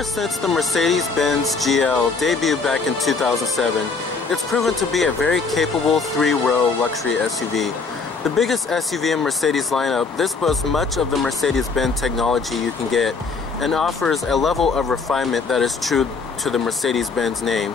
Ever since the Mercedes-Benz GL debuted back in 2007, it's proven to be a very capable three-row luxury SUV. The biggest SUV in Mercedes lineup, this boasts much of the Mercedes-Benz technology you can get and offers a level of refinement that is true to the Mercedes-Benz name.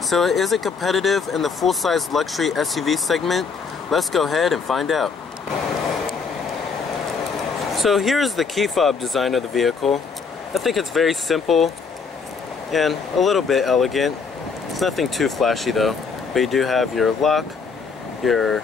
So is it competitive in the full-size luxury SUV segment? Let's go ahead and find out. So here's the key fob design of the vehicle. I think it's very simple and a little bit elegant. It's nothing too flashy though. But you do have your lock, your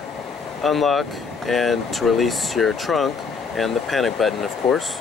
unlock, and to release your trunk, and the panic button of course.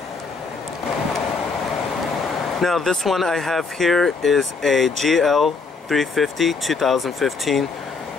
Now this one I have here is a GL 350 2015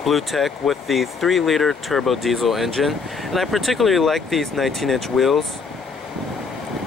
BlueTEC with the 3 liter turbo diesel engine and I particularly like these 19 inch wheels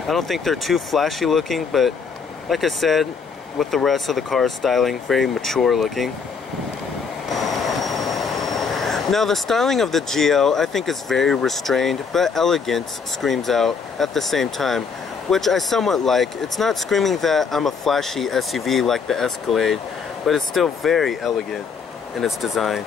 I don't think they're too flashy looking, but like I said, with the rest of the car's styling, very mature looking. Now the styling of the GL I think is very restrained, but elegance screams out at the same time, which I somewhat like. It's not screaming that I'm a flashy SUV like the Escalade, but it's still very elegant in its design.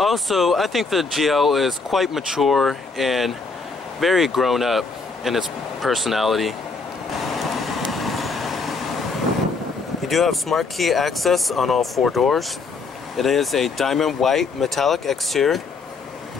Also, I think the GL is quite mature and very grown up in its personality. You do have smart key access on all four doors. It is a diamond white metallic exterior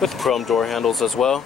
with chrome door handles as well.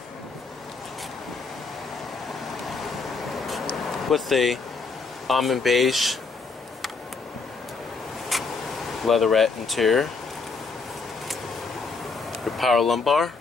With the almond beige leatherette interior. The power lumbar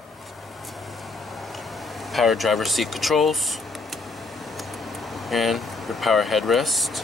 power driver seat controls, and your power headrest.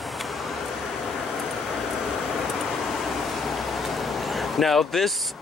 Now this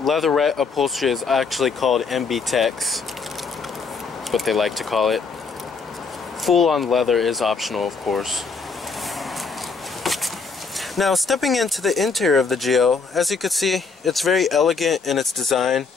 leatherette upholstery is actually called MB-Tex. That's what they like to call it. Full on leather is optional of course. Now stepping into the interior of the GL, as you can see, it's very elegant in its design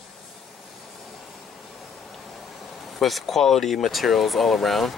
with quality materials all around.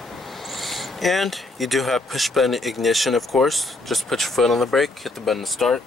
And you do have push button ignition of course. Just put your foot on the brake, hit the button to start.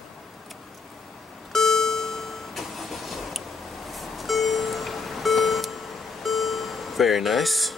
Very nice.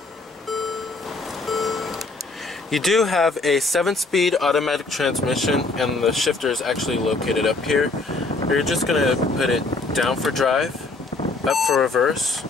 You do have a 7-speed automatic transmission and the shifter is actually located up here. You're just going to put it down for drive, up for reverse,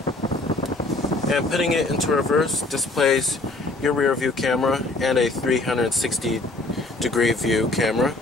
and putting it into reverse displays your rear view camera and a 360 degree view camera.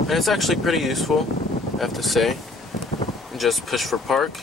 And it's actually pretty useful I have to say. And just push for park.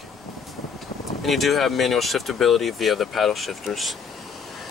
And you do have manual shiftability via the paddle shifters.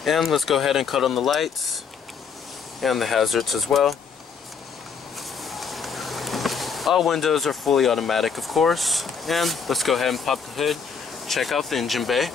And let's go ahead and cut on the lights and the hazards as well. All windows are fully automatic of course. And let's go ahead and pop the hood check out the engine bay.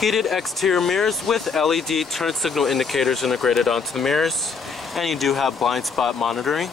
Heated exterior mirrors with LED turn signal indicators integrated onto the mirrors. And you do have blind spot monitoring.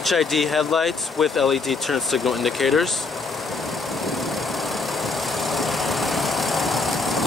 HID headlights with LED turn signal indicators.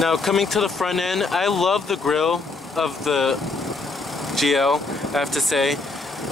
Now coming to the front end, I love the grille of the GL, I have to say.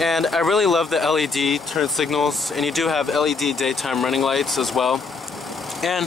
And I really love the LED turn signals, and you do have LED daytime running lights as well. And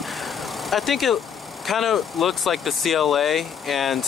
I think it kind of looks like the CLA and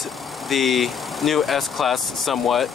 the new S-Class somewhat.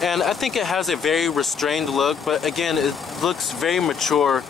And I think it has a very restrained look, but again, it looks very mature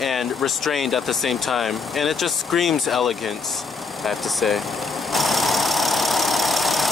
and restrained at the same time. And it just screams elegance, I have to say.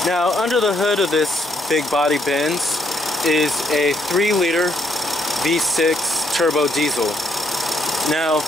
Now, under the hood of this big body Benz is a 3 liter V6 turbo diesel. Now,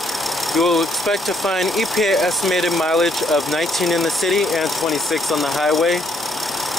you will expect to find EPA estimated mileage of 19 in the city and 26 on the highway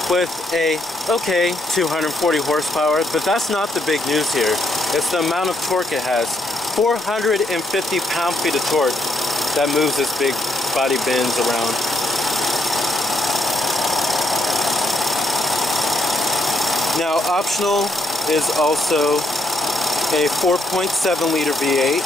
with a okay 240 horsepower but that's not the big news here. It's the amount of torque it has. 450 pound-feet of torque that moves this big body Benz around. Now optional is also a 4.7 liter V8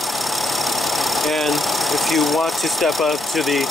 and if you want to step up to the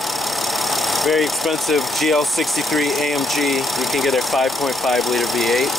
very expensive GL63 AMG you can get a 5.5 liter V8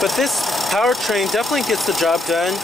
but this powertrain definitely gets the job done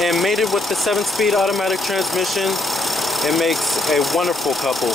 and mated with the 7-speed automatic transmission, it makes a wonderful couple.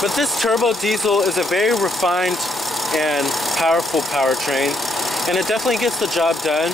But this turbo diesel is a very refined and powerful powertrain. And it definitely gets the job done.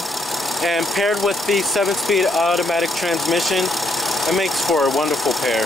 And paired with the 7-speed automatic transmission it makes for a wonderful pair.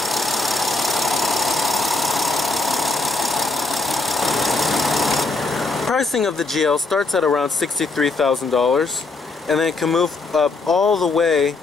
Pricing of the GL starts at around $63,000 and then can move up all the way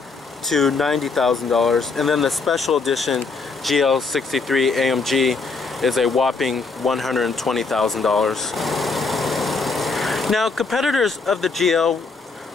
to $90,000 and then the special edition GL63 AMG is a whopping $120,000. Now competitors of the GL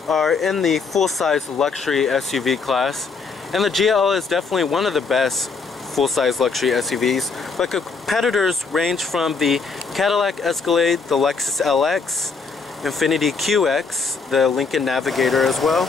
are in the full-size luxury SUV class and the GL is definitely one of the best full-size luxury SUVs, but competitors range from the Cadillac Escalade, the Lexus LX, Infiniti QX, the Lincoln Navigator as well.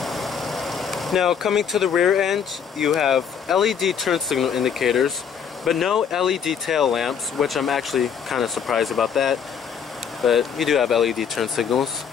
Now coming to the rear end, you have LED turn signal indicators, but no LED tail lamps, which I'm actually kind of surprised about that. But you do have LED turn signals.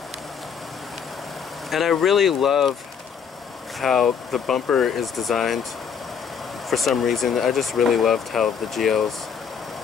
And I really love how the bumper is designed for some reason. I just really loved how the GLs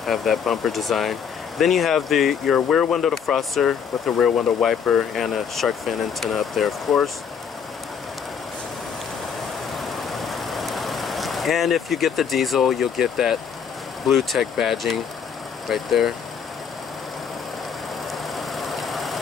have that bumper design. Then you have the your rear window defroster with a rear window wiper and a shark fin antenna up there, of course. And if you get the diesel, you'll get that BlueTEC badging right there.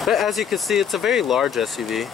But as you can see, it's a very large SUV.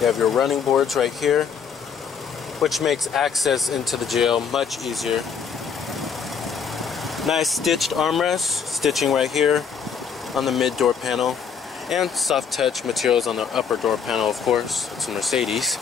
You have your running boards right here, which makes access into the GL much easier. Nice stitched armrest, stitching right here on the mid door panel, and soft touch materials on the upper door panel, of course. It's a Mercedes.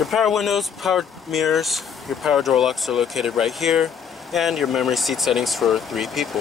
Your power windows, power mirrors, your power door locks are located right here, and your memory seat settings for three people.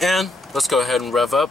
And let's go ahead and rev up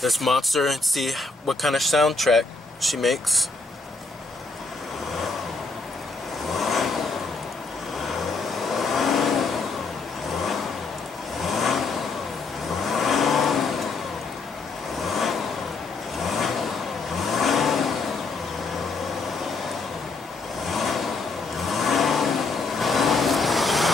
this monster and see what kind of soundtrack she makes.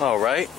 All right.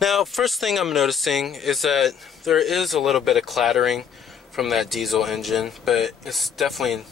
Now, first thing I'm noticing is that there is a little bit of clattering from that diesel engine, but it's definitely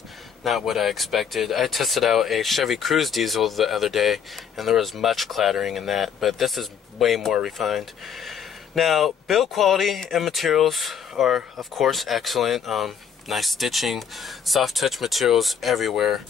not what I expected. I tested out a Chevy Cruze diesel the other day, and there was much clattering in that, but this is way more refined. Now, build quality and materials are, of course, excellent. Um, nice stitching, soft touch materials everywhere.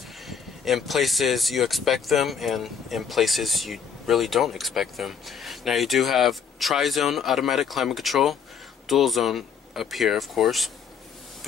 In places you expect them and in places you really don't expect them. Now you do have tri-zone automatic climate control, dual zone up here of course.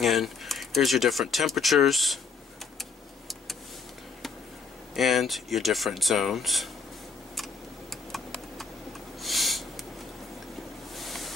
And here's your different temperatures and your different zones.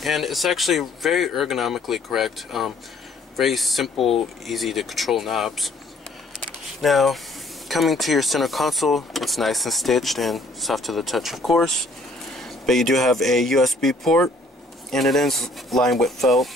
And it's actually very ergonomically correct. Um, very simple, easy to control knobs. Now, coming to your center console, it's nice and stitched and soft to the touch, of course. But you do have a USB port, and it is lined with felt.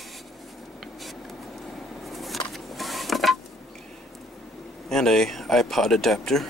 And a iPod adapter.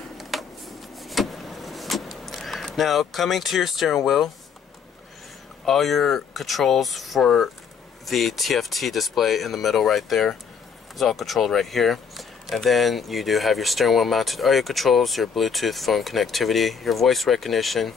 Now, coming to your steering wheel, all your controls for the TFT display in the middle right there is all controlled right here. And then you do have your steering wheel mounted audio controls, your Bluetooth phone connectivity, your voice recognition.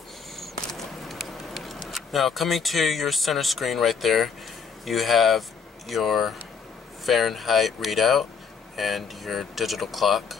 Now coming to your center screen right there, you have your Fahrenheit readout and your digital clock.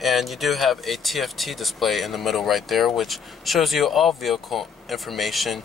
And you do have a TFT display in the middle right there which shows you all vehicle information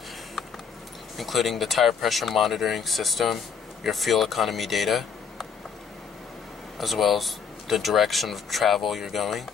including the tire pressure monitoring system, your fuel economy data, as well as the direction of travel you're going,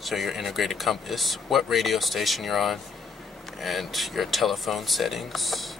so your integrated compass, what radio station you're on, and your telephone settings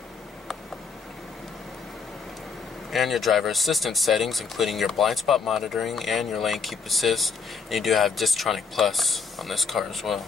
and your driver assistance settings, including your blind spot monitoring and your lane keep assist. And you do have Distronic Plus on this car as well.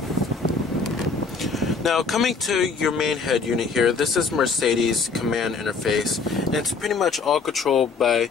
Now, coming to your main head unit here, this is Mercedes command interface, and it's pretty much all controlled by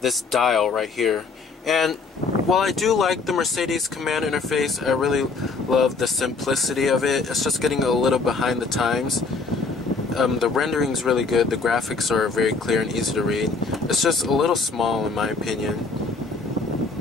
this dial right here. And while I do like the Mercedes command interface, I really love the simplicity of it. It's just getting a little behind the times. Um, the rendering is really good. The graphics are very clear and easy to read. It's just a little small in my opinion.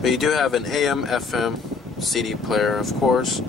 But you do have an AM, FM, CD player, of course.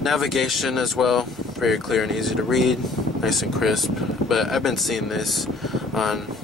Navigation as well, very clear and easy to read, nice and crisp. But I've been seeing this on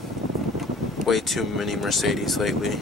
way too many Mercedes lately.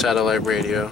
Satellite radio.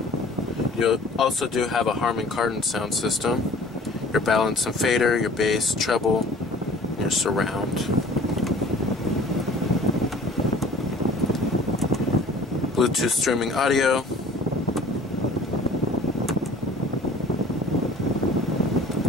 You also do have a Harman Kardon sound system, your balance and fader, your bass, treble, your surround. Bluetooth streaming audio.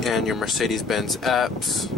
And your Mercedes-Benz apps,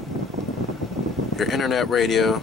your internet radio,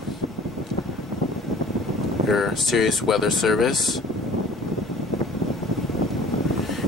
your Sirius weather service,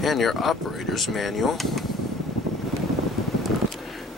and your operator's manual.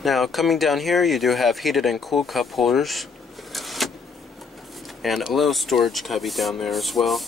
Now coming down here you do have heated and cool cup holders and a little storage cubby down there as well.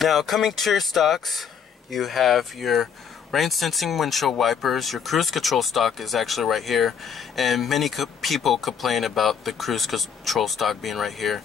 Now coming to your stocks you have your rain sensing windshield wipers, your cruise control stock is actually right here and many co people complain about the cruise control stock being right here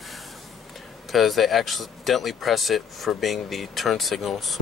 because they accidentally press it for being the turn signals.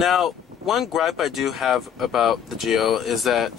Now, one gripe I do have about the GL is that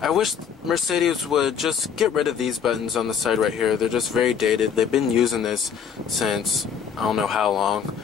I wish Mercedes would just get rid of these buttons on the side right here. They're just very dated. They've been using this since I don't know how long.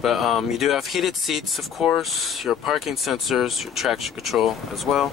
But um, you do have heated seats, of course, your parking sensors, your traction control as well.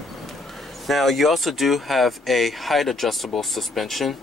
Now, you also do have a height adjustable suspension.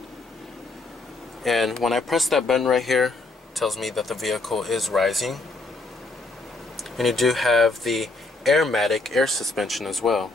And when I press that button right here, tells me that the vehicle is rising and you do have the Airmatic air suspension as well.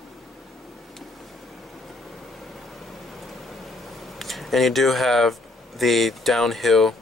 And you do have the downhill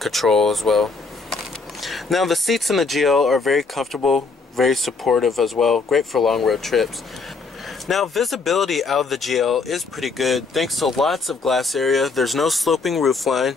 control as well. Now the seats in the GL are very comfortable, very supportive as well, great for long road trips. Now visibility out of the GL is pretty good thanks to lots of glass area. There's no sloping roofline.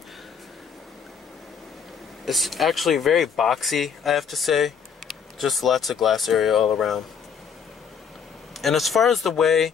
It's actually very boxy, I have to say. Just lots of glass area all around. And as far as the way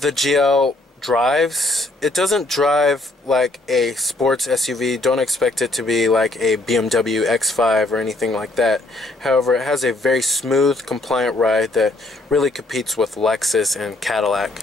the GL drives, it doesn't drive like a sports SUV. Don't expect it to be like a BMW X5 or anything like that. However, it has a very smooth, compliant ride that really competes with Lexus and Cadillac.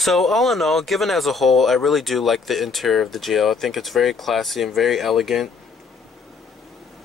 So all in all, given as a whole, I really do like the interior of the GL. I think it's very classy and very elegant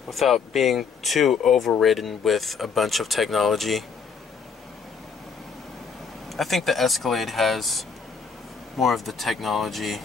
without being too overridden with a bunch of technology. I think the Escalade has more of the technology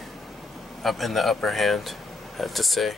up in the upper hand, I have to say,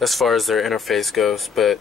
as far as their interface goes, but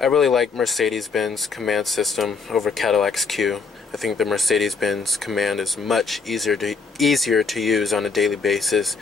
I really like Mercedes-Benz command system over Cadillac's CUE. I think the Mercedes-Benz command is much easier to easier to use on a daily basis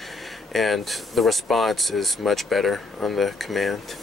and the response is much better on the command.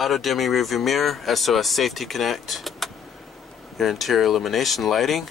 Auto dimming rearview mirror, SOS Safety Connect, your interior illumination lighting,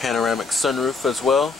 panoramic sunroof as well,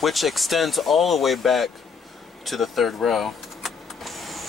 which extends all the way back to the third row,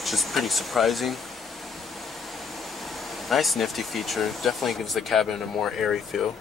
which is pretty surprising. Nice nifty feature, definitely gives the cabin a more airy feel.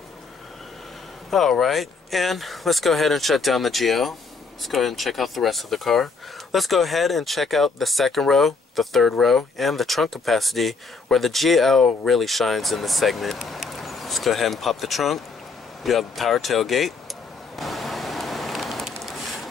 Alright, and let's go ahead and shut down the GL. Let's go ahead and check out the rest of the car. Let's go ahead and check out the second row, the third row, and the trunk capacity, where the GL really shines in this segment. Let's go ahead and pop the trunk. You have the power tailgate.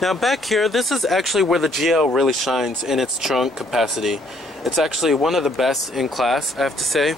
Now back here, this is actually where the GL really shines in its trunk capacity. It's actually one of the best in class, I have to say.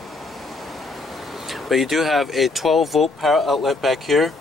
But you do have a 12 volt power outlet back here,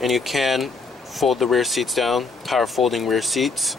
and you can fold the rear seats down, power folding rear seats.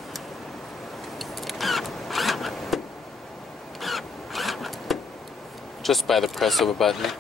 Just by the press of a button.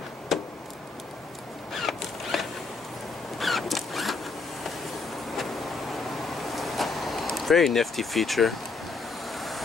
Very nifty feature.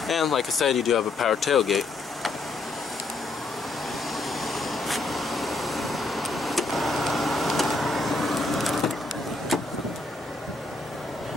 And like I said, you do have a power tailgate.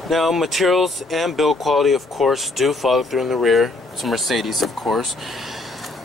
Now materials and build quality of course do follow through in the rear. It's a Mercedes of course.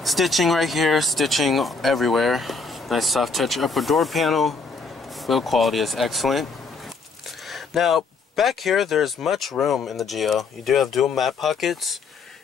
Stitching right here, stitching everywhere. Nice soft touch upper door panel. Build quality is excellent. Now back here there's much room in the GL. You do have dual map pockets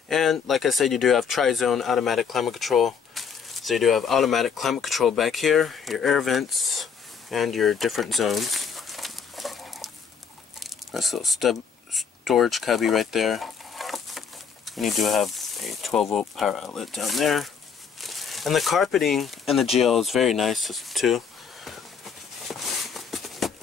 and like I said you do have tri-zone automatic climate control. So you do have automatic climate control back here, your air vents, and your different zones. Nice little stub storage cubby right there. And you do have a 12 volt power outlet down there. And the carpeting in the GL is very nice too.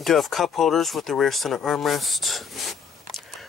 Do have cup holders with the rear center armrest.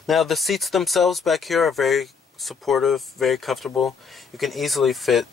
Now the seats themselves back here are very supportive, very comfortable. You can easily fit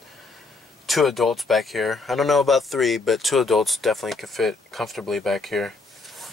two adults back here. I don't know about three, but two adults definitely can fit comfortably back here.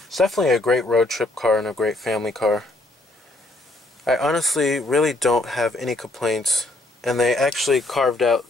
It's definitely a great road trip car and a great family car. I honestly really don't have any complaints and they actually carved out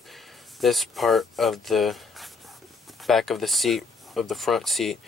this part of the back of the seat of the front seat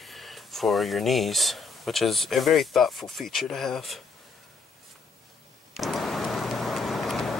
for your knees which is a very thoughtful feature to have.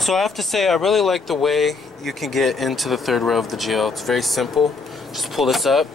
So I have to say I really like the way you can get into the third row of the GL. It's very simple. Just pull this up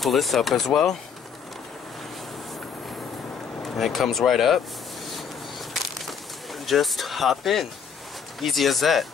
pull this up as well. And it comes right up. Just hop in. Easy as that.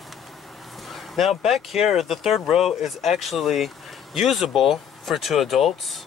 Now back here, the third row is actually usable for two adults.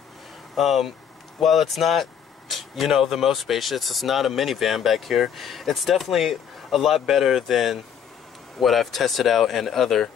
Um, while it's not, you know, the most spacious, it's not a minivan back here. It's definitely a lot better than what I've tested out in other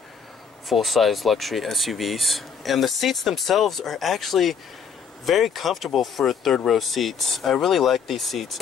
full-size luxury SUVs. And the seats themselves are actually very comfortable for third row seats. I really like these seats.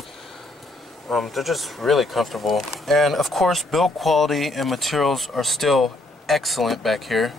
Um, they're just really comfortable. And of course, build quality and materials are still excellent back here.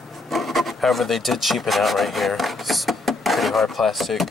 However, they did cheapen out right here. It's pretty hard plastic.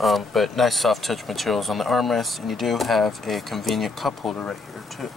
Um, but nice soft touch materials on the armrest. And you do have a convenient cup holder right here too.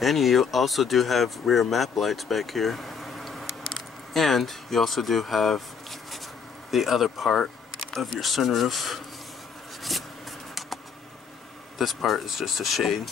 And you also do have rear map lights back here. And you also do have the other part of your sunroof. This part is just a shade.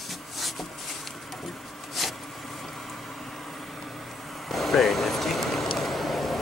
Very nifty.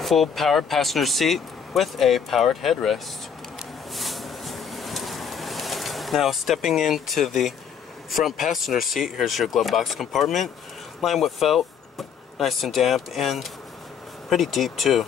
Full powered passenger seat with a powered headrest. Now stepping into the Front passenger seat, here's your glove box compartment. Lined with felt, nice and damp, and pretty deep too.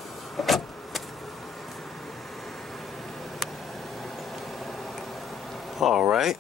Alright.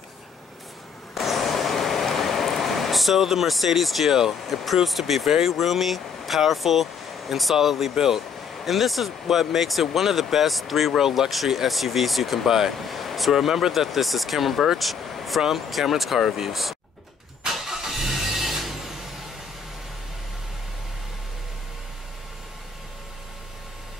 So the Mercedes GL, it proves to be very roomy, powerful, and solidly built. And this is what makes it one of the best three-row luxury SUVs you can buy. So remember that this is Cameron Birch, from Cameron's Car Reviews.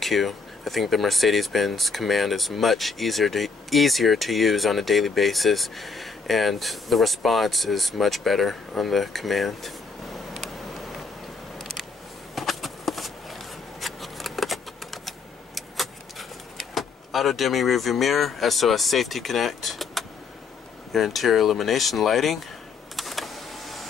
CUE. I think the Mercedes-Benz Command is much easier to easier to use on a daily basis and the response is much better on the command. Auto dimming rearview mirror, SOS safety connect, your interior illumination lighting,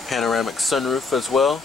panoramic sunroof as well,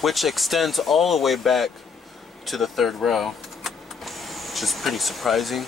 which extends all the way back to the third row, which is pretty surprising.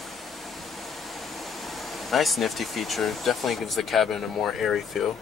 Nice nifty feature, definitely gives the cabin a more airy feel.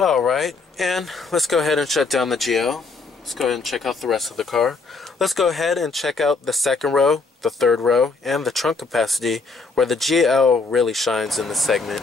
Alright, and let's go ahead and shut down the GL. Let's go ahead and check out the rest of the car. Let's go ahead and check out the second row the third row, and the trunk capacity, where the GL really shines in this segment.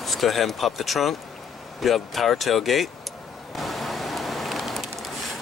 Let's go ahead and pop the trunk. You have the power tailgate.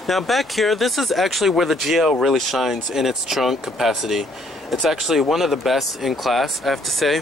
Now back here, this is actually where the GL really shines in its trunk capacity. It's actually one of the best in class, I have to say.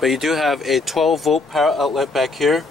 But you do have a 12 volt power outlet back here,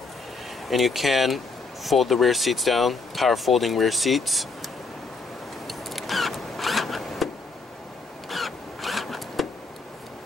and you can fold the rear seats down, power folding rear seats.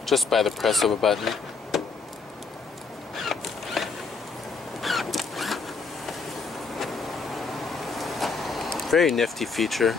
Just by the press of a button. Very nifty feature.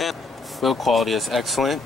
And build quality is excellent.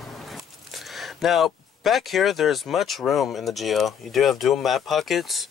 Now, back here there's much room in the GL. You do have dual map pockets.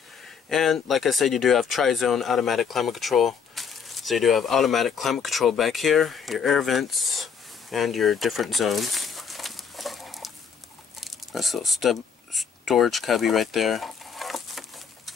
And like I said, you do have tri-zone automatic climate control. So you do have automatic climate control back here, your air vents, and your different zones. Nice little stub storage cubby right there.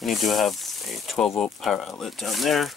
And you do have a 12 volt power outlet down there.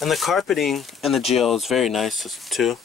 And the carpeting in the GL is very nice too.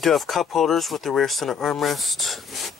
Do have cup holders with the rear center armrest.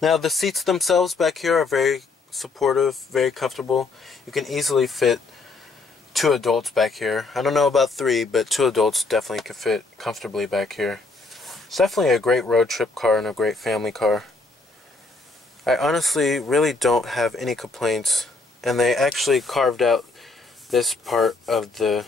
Now the seats themselves back here are very supportive, very comfortable. You can easily fit two adults back here. I don't know about three, but two adults definitely could fit comfortably back here. It's definitely a great road trip car and a great family car. I honestly really don't have any complaints and they actually carved out this part of the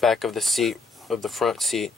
back of the seat of the front seat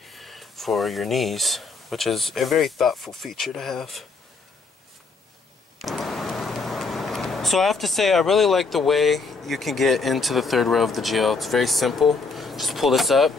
for your knees which is a very thoughtful feature to have. So I have to say I really like the way you can get into the third row of the GL. It's very simple. Just pull this up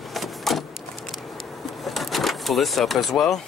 pull this up as well.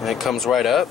And it comes right up.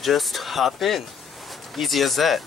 Just hop in. Easy as that.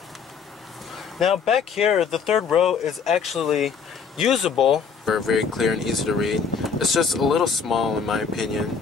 Now back here, the third row is actually usable. Very clear and easy to read. It's just a little small in my opinion.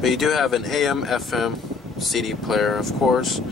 But you do have an AM, FM, CD player of course.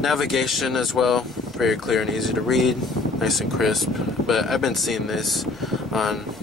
Navigation as well. Very clear and easy to read. Nice and crisp. But I've been seeing this on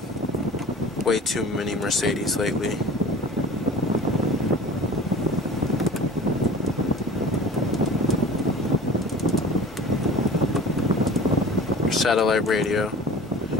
way too many Mercedes lately. Your satellite radio.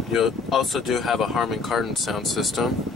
You also do have a Harman Kardon sound system.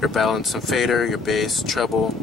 Your balance and fader, your bass, treble,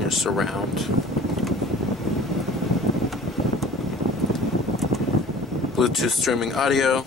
your surround. Bluetooth streaming audio.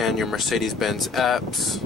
And your Mercedes-Benz apps,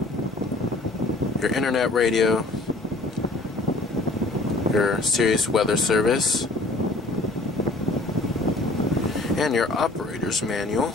your internet radio, your Sirius weather service, and your operator's manual.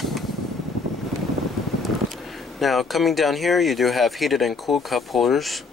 Now coming down here you do have heated and cool cup holders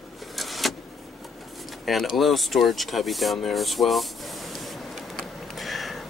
and a little storage cubby down there as well.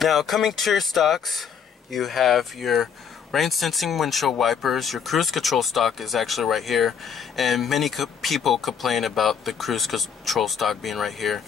Now coming to your stocks you have your rain sensing windshield wipers. Your cruise control stock is actually right here. And many co people complain about the cruise control stock being right here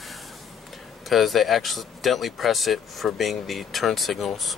because they accidentally press it for being the turn signals.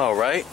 All right.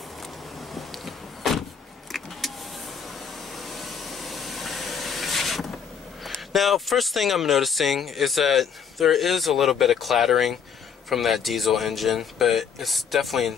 Now, first thing I'm noticing is that there is a little bit of clattering from that diesel engine, but it's definitely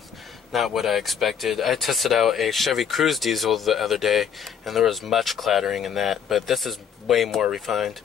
not what I expected. I tested out a Chevy Cruze diesel the other day, and there was much clattering in that, but this is way more refined.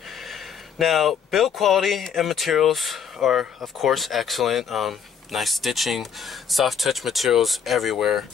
Now, build quality and materials are, of course, excellent. Um, nice stitching, soft touch materials everywhere.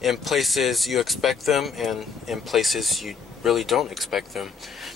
In places you expect them, and in places you really don't expect them.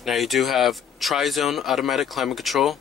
Now, you do have tri-zone automatic climate control,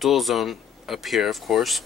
dual zone up here, of course.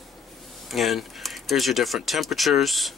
And here's your different temperatures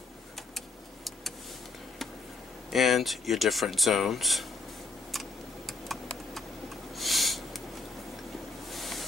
and your different zones.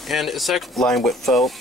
And it's like lined with felt.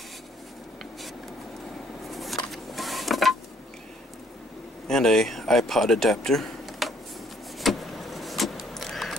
And a iPod adapter.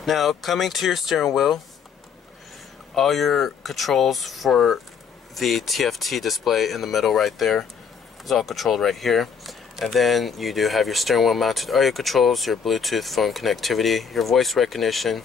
Now coming to your steering wheel, all your controls for the TFT display in the middle right there is all controlled right here. And then you do have your steering wheel mounted audio controls, your Bluetooth phone connectivity, your voice recognition.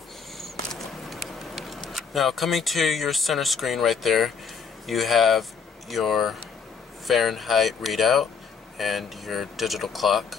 Now coming to your center screen right there, you have your Fahrenheit readout and your digital clock.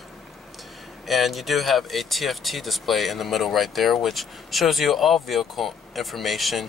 And you do have a TFT display in the middle right there which shows you all vehicle information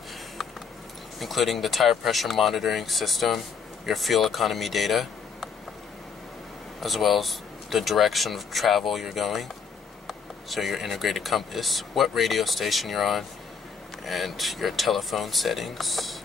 including the tire pressure monitoring system, your fuel economy data, as well as the direction of travel you're going. So your integrated compass, what radio station you're on, and your telephone settings.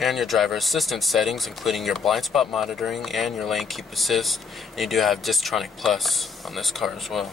And your driver assistance settings, including your blind spot monitoring and your lane keep assist. And you do have Distronic Plus on this car as well.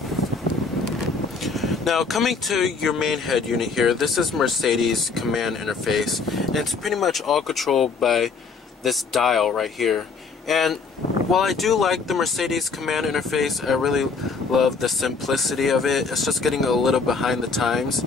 Now coming to your main head unit here, this is Mercedes command interface and it's pretty much all controlled by this dial right here. And while I do like the Mercedes command interface, I really love the simplicity of it. It's just getting a little behind the times.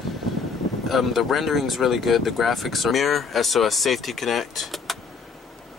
Um, the rendering's really good, the graphics are mirror, SOS Safety Connect,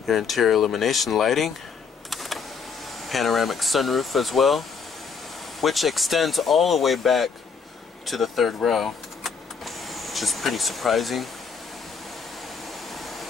your interior illumination lighting, panoramic sunroof as well, which extends all the way back to the third row, which is pretty surprising.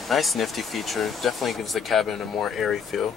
Nice nifty feature, definitely gives the cabin a more airy feel.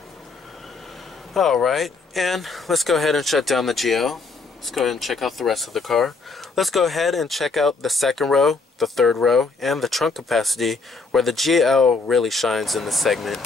Alright, and let's go ahead and shut down the GL. Let's go ahead and check out the rest of the car. Let's go ahead and check out the second row, the third row, and the trunk capacity, where the GL really shines in this segment.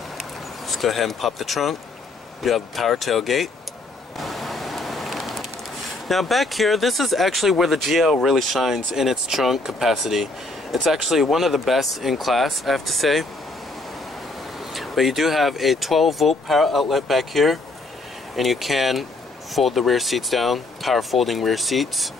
Let's go ahead and pop the trunk. You have the power tailgate. Now back here, this is actually where the GL really shines in its trunk capacity. It's actually one of the best in class, I have to say. But you do have a 12 volt power outlet back here, and you can fold the rear seats down, power folding rear seats.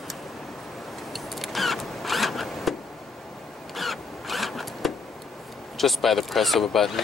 Just by the press of a button.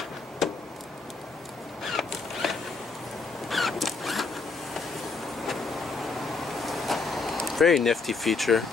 Very nifty feature.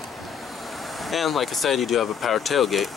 And like I said, you do have a power tailgate.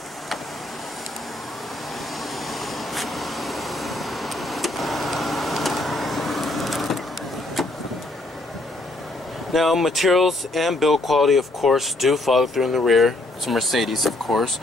Now materials and build quality of course do follow through in the rear. It's a Mercedes of course.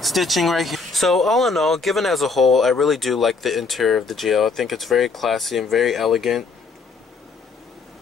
Stitching right here. So all in all, given as a whole, I really do like the interior of the GL. I think it's very classy and very elegant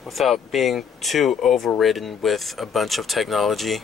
without being too overridden with a bunch of technology.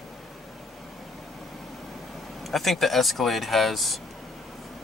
I think the Escalade has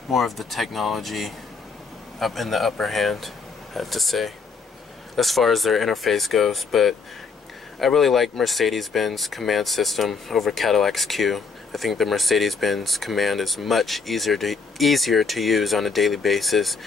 more of the technology up in the upper hand, I have to say, as far as their interface goes, but I really like Mercedes-Benz command system over Cadillac's CUE. I think the Mercedes-Benz command is much easier to easier to use on a daily basis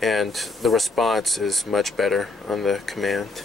and the response is much better on the command.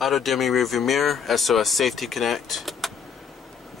auto dimming rearview mirror, SOS safety connect,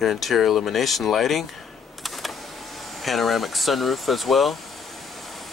your interior illumination lighting, panoramic sunroof as well,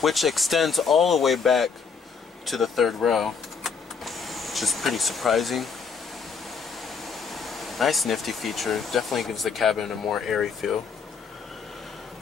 which extends all the way back to the third row, which is pretty surprising. Nice nifty feature, definitely gives the cabin a more airy feel.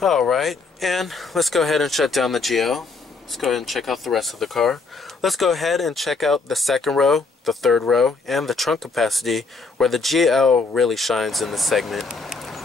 Alright, and let's go ahead and shut down the GL. Let's go ahead and check out the rest of the car. Let's go ahead and check out the second row, the third row, and the trunk capacity, where the GL really shines in this segment.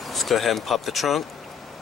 Let's go ahead and pop the trunk.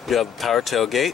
You have the power tailgate.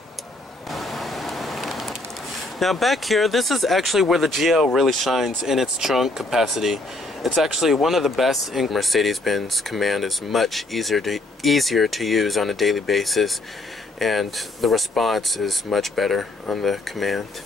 Now back here, this is actually where the GL really shines in its trunk capacity. It's actually one of the best in Mercedes-Benz COMAND is much easier to easier to use on a daily basis and the response is much better on the COMAND.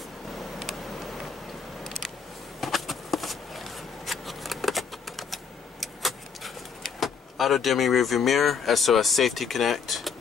Auto dimming rearview mirror, SOS safety connect,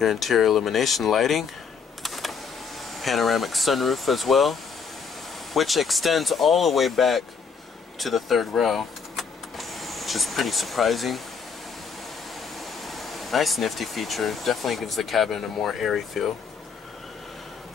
your interior illumination lighting, panoramic sunroof as well, which extends all the way back to the third row, which is pretty surprising. Nice nifty feature, definitely gives the cabin a more airy feel.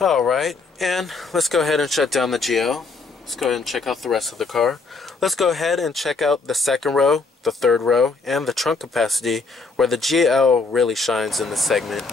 Alright, and let's go ahead and shut down the GL. Let's go ahead and check out the rest of the car. Let's go ahead and check out the second row, the third row, and the trunk capacity, where the GL really shines in this segment.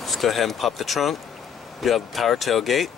Let's go ahead and pop the trunk. You have the power tailgate.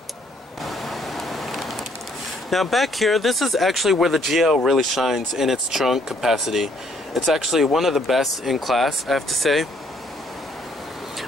Now back here, this is actually where the GL really shines in its trunk capacity. It's actually one of the best in class, I have to say.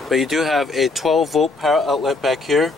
But you do have a 12 volt power outlet back here,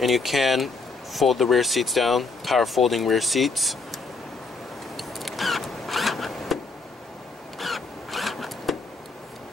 and you can fold the rear seats down, power folding rear seats.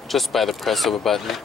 Just by the press of a button.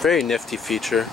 Very nifty feature.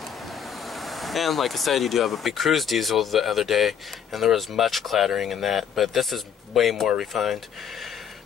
And like I said, you do have a big cruise diesel the other day, and there was much clattering in that, but this is way more refined.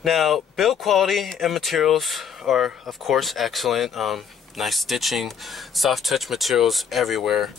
Now, build quality and materials are, of course, excellent. Um, nice stitching, soft touch materials everywhere.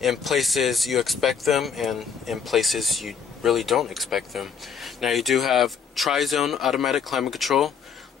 In places you expect them, and in places you really don't expect them. Now, you do have tri-zone automatic climate control,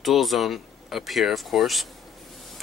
dual zone up here, of course,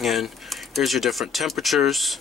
and Here's your different temperatures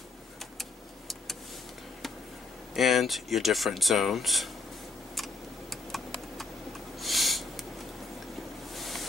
and your different zones.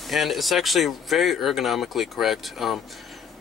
And it's actually very ergonomically correct. Um,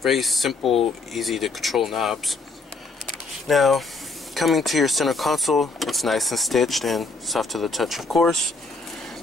very simple, easy to control knobs. Now, coming to your center console, it's nice and stitched and soft to the touch, of course.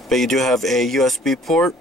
But you do have a USB port,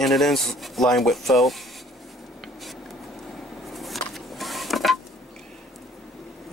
and it is lined with felt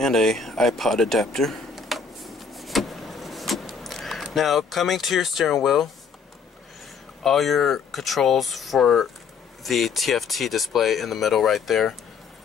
and a iPod adapter. Now coming to your steering wheel, all your controls for the TFT display in the middle right there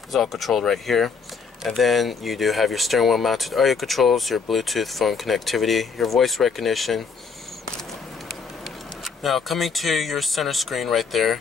is all controlled right here. And then you do have your steering wheel mounted audio controls, your Bluetooth phone connectivity, your voice recognition. Now coming to your center screen right there,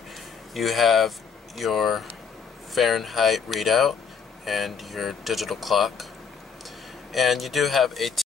you have your Fahrenheit readout and your digital clock. And you do have a